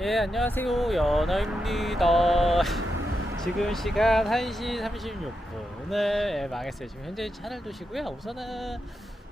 예, 안녕하세요. 연어입니다. 지금 시간 1시 36분. 오늘 예, 망했어요. 지금 현재 차를 두시고요. 우선은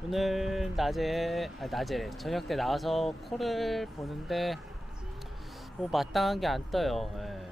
오늘 낮에, 아, 낮에, 저녁 때 나와서 콜을 보는데, 뭐, 마땅한 게 안 떠요. 예.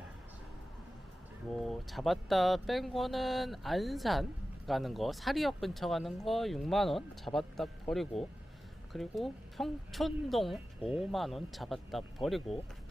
뭐, 잡았다 뺀 거는 안산 가는 거, 사리역 근처 가는 거 6만원 잡았다 버리고, 그리고 평촌동 5만원 잡았다 버리고, 예.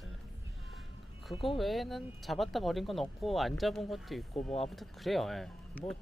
그거 외에는 잡았다 버린 건 없고 안 잡은 것도 있고 뭐 아무튼 그래요. 예. 뭐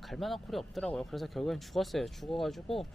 갈만한 콜이 없더라고요. 그래서 결국엔 죽었어요. 죽어가지고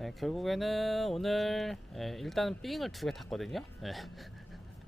예, 결국에는 오늘 예, 일단은 삥을 두 개 탔거든요. 예.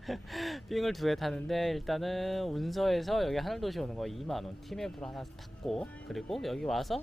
삥을 두개 탔는데 일단은 운서에서 여기 하늘도시 오는 거 2만 원 티맵으로 하나 탔고 그리고 여기 와서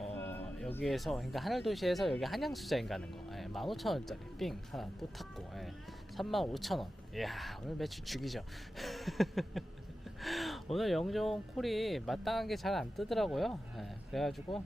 어 여기에서 그러니까 하늘 도시에서 여기 한양 수자인 가는 거. 예, 15,000원짜리. 삥. 하나 또 탔고. 예, 35,000원. 이야 오늘 매출 죽이죠. 오늘 영종 콜이 마땅한 게 잘 안 뜨더라고요. 예, 그래가지고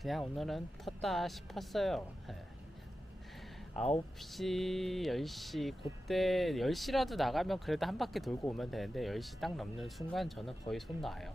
그냥 오늘은 텄다 싶었어요. 예. 9시 10시 그때 10시라도 나가면 그래도 한 바퀴 돌고 오면 되는데 10시 딱 넘는 순간 저는 거의 손 놔요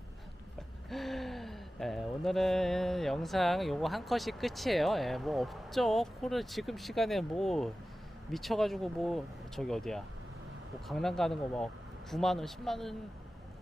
예, 오늘은 영상 요거 한 컷이 끝이에요. 예, 뭐 없죠. 콜을 지금 시간에 뭐 미쳐가지고 뭐 저기 어디야? 뭐 강남 가는 거뭐 9만 원, 10만 원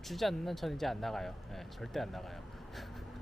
주지 않는 전 이제 안 나가요. 예, 절대 안 나가요.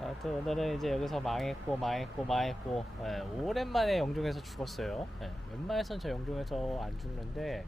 아무튼 오늘은 이제 여기서 망했고 망했고 망했고 예, 오랜만에 영종에서 죽었어요. 예, 웬만해선 저 영종에서 안 죽는데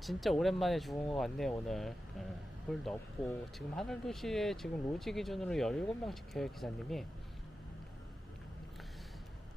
진짜 오랜만에 죽은 것 같네요 오늘. 예. 홀도 없고 지금 하늘도시에 지금 로지 기준으로 17명씩 해요 기사님이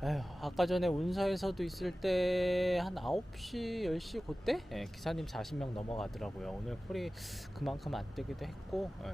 에휴 아까 전에 운사에서도 있을 때 한 9시 10시 그때 예, 기사님 40명 넘어가더라고요 오늘 콜이 그만큼 안 뜨기도 했고 예.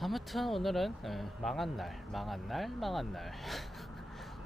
아무튼 오늘은 예, 망한 날 망한 날 망한 날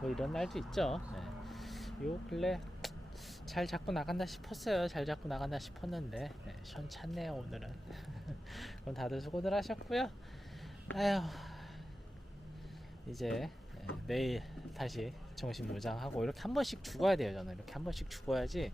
뭐 이런 날도 있죠 예. 요 근래 잘 잡고 나간다 싶었어요. 잘 잡고 나간다 싶었는데 네, 시원찮네요 오늘은. 그럼 다들 수고들 하셨고요. 아휴 이제 네, 내일 다시 정신 무장하고 이렇게 한 번씩 죽어야 돼요. 저는 이렇게 한 번씩 죽어야지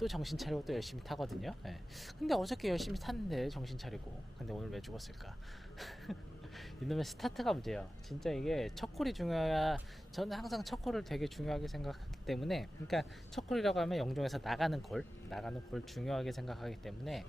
또 정신 차리고 또 열심히 타거든요. 네. 근데 어저께 열심히 탔는데 정신 차리고 근데 오늘 왜 죽었을까? 이놈의 스타트가 문제예요. 진짜 이게 첫 콜이 중요해야 저는 항상 첫 콜을 되게 중요하게 생각하기 때문에 그러니까 첫 콜이라고 하면 영종에서 나가는 콜 나가는 콜 중요하게 생각하기 때문에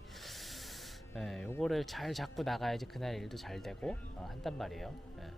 예, 요거를 잘 잡고 나가야지 그날 일도 잘 되고 어, 한단 말이에요. 예.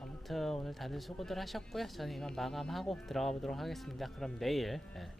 아무튼 오늘 다들 수고들 하셨고요. 저는 이만 마감하고 들어가 보도록 하겠습니다. 그럼 내일 예,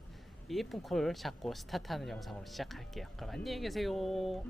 이쁜 콜 잡고 스타트하는 영상으로 시작할게요. 그럼 안녕히 계세요.